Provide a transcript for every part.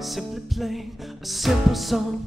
Simply playing a simple song,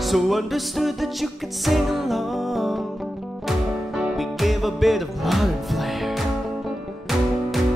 so understood that you could sing along. We gave a bit of modern flair,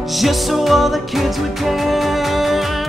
just so all the kids would care.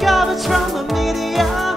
Garbage from the media,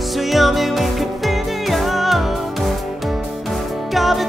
so yummy we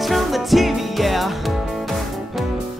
From the TV, yeah,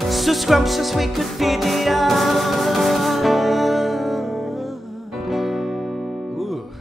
so scrumptious we could feed ya. Ooh.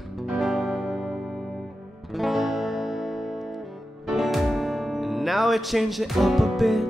And now I change it up a bit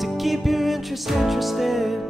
to keep your interest interested.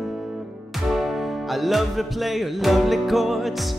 I love to play your lovely chords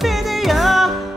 yummy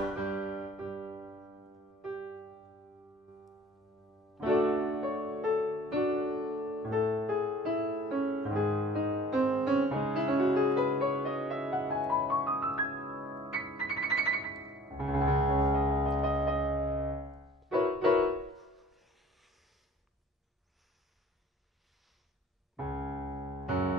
we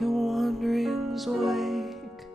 in Wandering's wake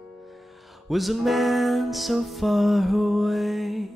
was a man so far away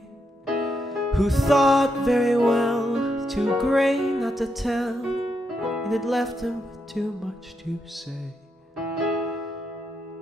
who thought very well too grey not to tell and it left him with too much to say.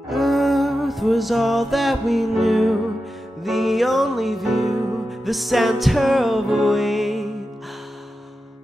Earth was all that we knew the only view the center of a way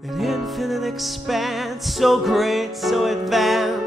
an infinite expanse, so great, so advanced,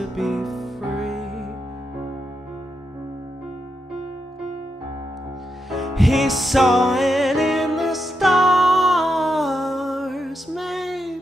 to be free. He saw it in the stars, maybe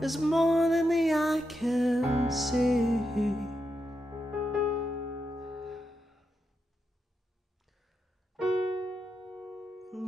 there's more than the eye can see.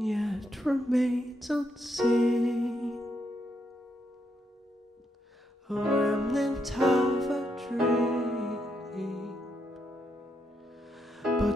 yet remains unseen. A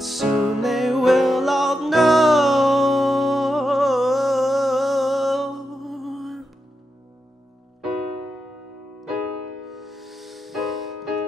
soon they will all know.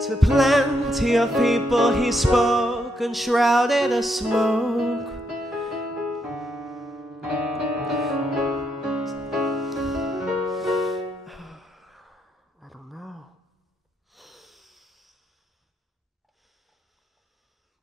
To plenty of people he spoke, and shrouded a smoke.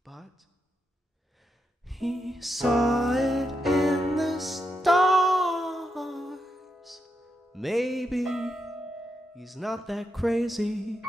But he saw it in the stars. Maybe he's not that crazy.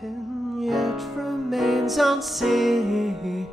And yet remains unseen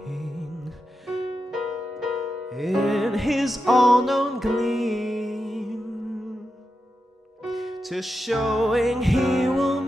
in his all known gleam to showing he will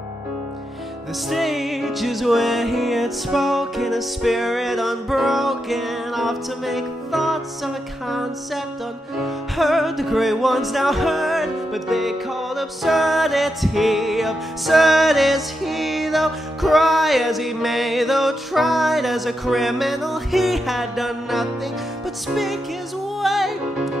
the stage is where he had spoken a spirit unbroken off to make thoughts of a concept unheard. The great ones now heard but they called absurdity. Absurd is he though. Cry as he may though tried as a criminal he had done nothing but speak his way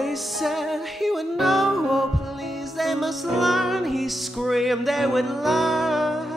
they said he would know. Oh, please, they must learn. He screamed they would learn.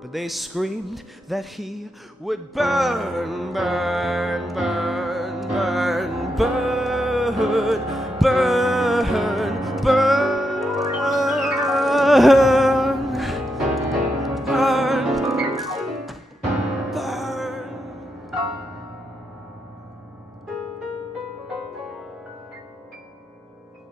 But they screamed that he would burn, burn, burn, burn, burn, burn,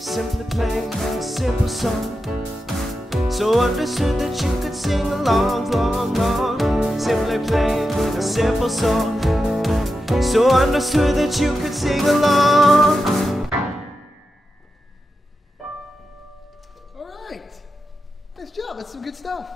Simply playing a simple song. So understood that you could sing along, long, long. Simply playing a simple song. So understood that you could sing along. All right. Nice job. That's some good stuff.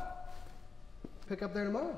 Pick up there tomorrow.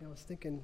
Yeah, I was thinking,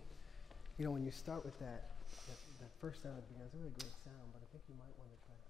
you know, when you start with that, that, that first sound at the beginning, it's a really great sound, but I think you might want to try to